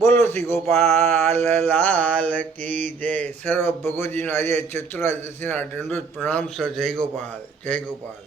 બોલો શ્રી ગોપાલ લાલ કી જય સર્વ ભગવતીનો આજે ચતુરાદશીના દંડોત પ્રણામ સર જય ગોપાલ જય ગોપાલ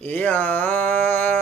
યા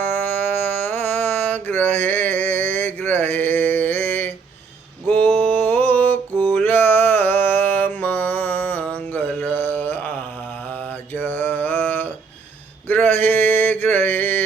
ગ્રહે ગ્રહે ગોકુલ મંગલ આજ ગ્રહે ગ્રહે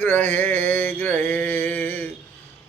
ग्रहे ग्रहे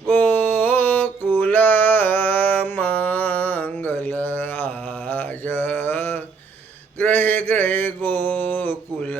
गोकुल मंगल आज। ग्रहे ग्रहे गोकुल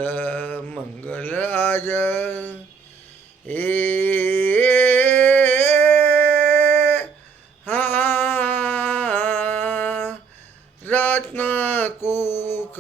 मंगल आज। ए हाँ रत्नकू કુક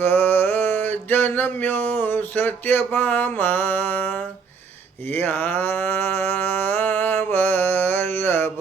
જન્મ્યો સત્યભામા યા વલ્લભ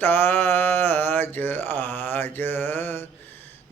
તાજ આજ.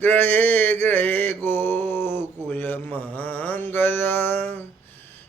ગ્રહે ગ્રહે ગોકુલ મંગલ.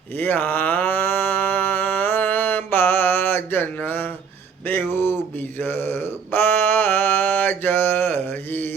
યા બાજન બેહુ બીજ બાજહી.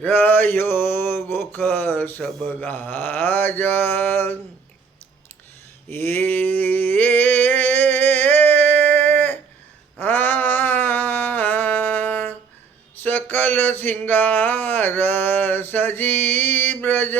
रयो गोख सब गाजा ये आ सकल सिंगार सजी ब्रज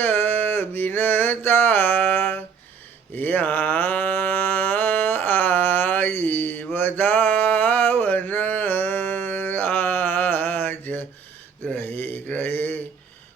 विनता। या आई वदावन आज। रहे रहे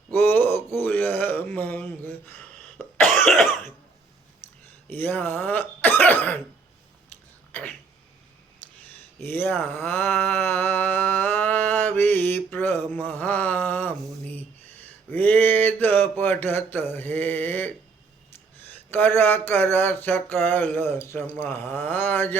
गोकुल मंग। यहाँ यहाँ विप्रमहामुनि वेद पठत हे। कर कर सकल समाज।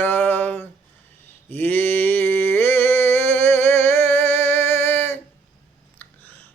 ये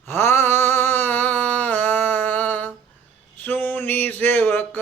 હા સુની સેવક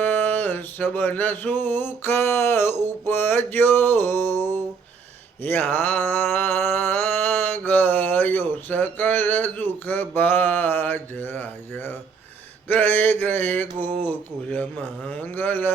સબન સુખ ઉપજ્યો યા ગયો સકલ દુઃખ બાજ આજ. ગ્રહે ગ્રહે ગોકુલ મંગલ.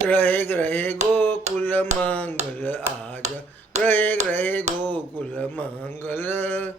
ગ્રહે ગ્રહે ગોકુલ મંગલ આજ. ગ્રહે ગ્રહે ગોકુલ મંગલ.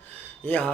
यहाँ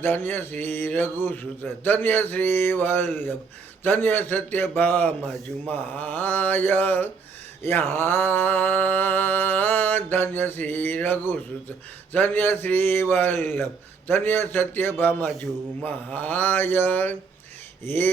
धन्य श्री रघुसुत, धन्य श्री वल्लभ, धन्य सत्य भामा यहाँ धन्य श्री रघुसुत, धन्य श्री वल्लभ, धन्य सत्य भामा झुमाय ये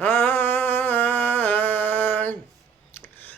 हाँ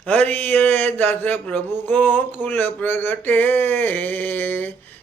हरिय दस प्रभु गोकुल प्रगटे।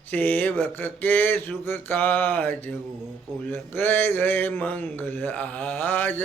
सेवक के सुख काज गोकुल, ग्रह ग्रह मंगल आज।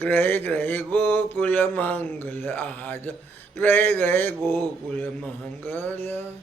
ग्रह ग्रह गोकुल मंगल आज। ग्रह ग्रह गोकुल मंगल,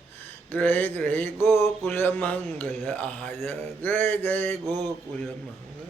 ग्रह ग्रह गोकुल मंगल आज। ग्रह ग्रह गोकुल मंगल।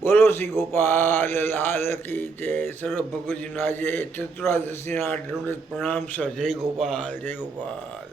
બોલો શ્રી ગોપાલ, લાલ કી જય, સર્વ ભગવતીનો આજે ચતુરાદશીના દંડ પ્રણામ સર. જય ગોપાલ જય ગોપાલ.